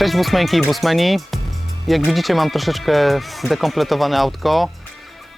Cześć busmenki i busmeni. Jak widzicie mam troszeczkę zdekompletowane autko.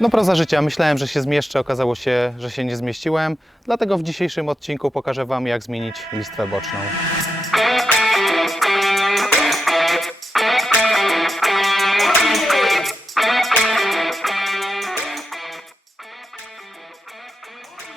No proza życia, myślałem, że się zmieszczę, okazało się, że się nie zmieściłem. Dlatego w dzisiejszym odcinku pokażę Wam jak zmienić listwę boczną.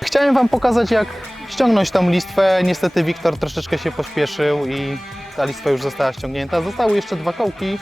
Chciałem Wam pokazać jak ściągnąć tą listwę. Niestety Wiktor troszeczkę się pośpieszył i ta listwa już została ściągnięta. Zostały jeszcze dwa kołki,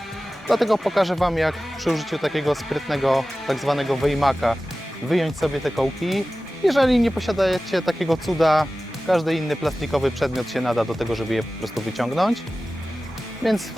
dlatego pokażę Wam jak przy użyciu takiego sprytnego tak zwanego wyjmaka wyjąć sobie te kołki. Jeżeli nie posiadacie takiego cuda, każdy inny plastikowy przedmiot się nada do tego, żeby je po prostu wyciągnąć. Więc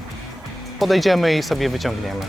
podejdziemy i sobie wyciągniemy.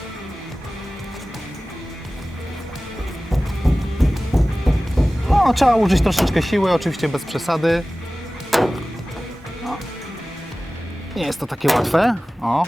No, trzeba użyć troszeczkę siły, oczywiście bez przesady. Nie jest to takie łatwe. O,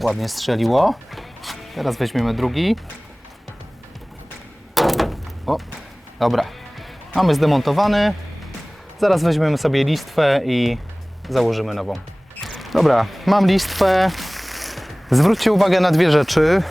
ładnie strzeliło. Teraz weźmiemy drugi. O, dobra. Mamy zdemontowany. Zaraz weźmiemy sobie listwę i założymy nową. Dobra, mam listwę. Zwróćcie uwagę na dwie rzeczy.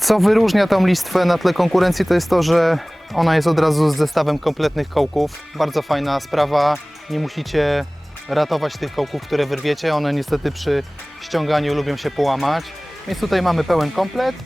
Co wyróżnia tą listwę na tle konkurencji, to jest to, że ona jest od razu z zestawem kompletnych kołków. Bardzo fajna sprawa. Nie musicie ratować tych kołków, które wyrwiecie. One niestety przy ściąganiu lubią się połamać. Więc tutaj mamy pełen komplet.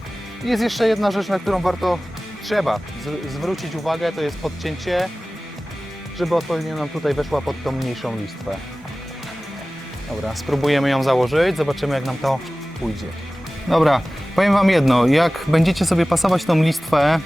Jest jeszcze jedna rzecz, na którą warto, trzeba zwrócić uwagę, to jest podcięcie, żeby odpowiednio nam tutaj weszła pod tą mniejszą listwę. Dobra, spróbujemy ją założyć, zobaczymy jak nam to pójdzie. Dobra, powiem Wam jedno, jak będziecie sobie pasować tą listwę,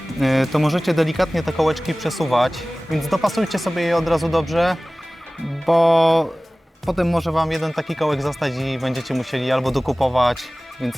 y, to możecie delikatnie te kołeczki przesuwać, więc dopasujcie sobie je od razu dobrze, bo potem może Wam jeden taki kołek zostać i będziecie musieli albo dokupować, więc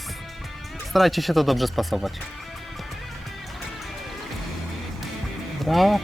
starajcie się to dobrze spasować. Dobra,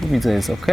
tu widzę jest ok.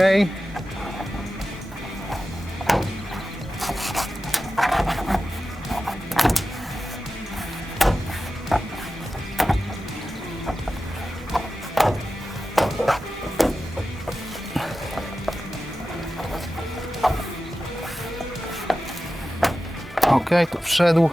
Ok, tu wszedł.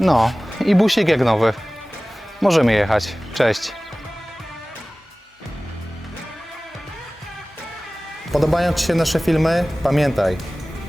No i busik jak nowy. Możemy jechać. Cześć. Podobają Ci się nasze filmy? Pamiętaj,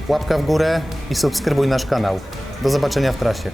łapka w górę i subskrybuj nasz kanał. Do zobaczenia w trasie.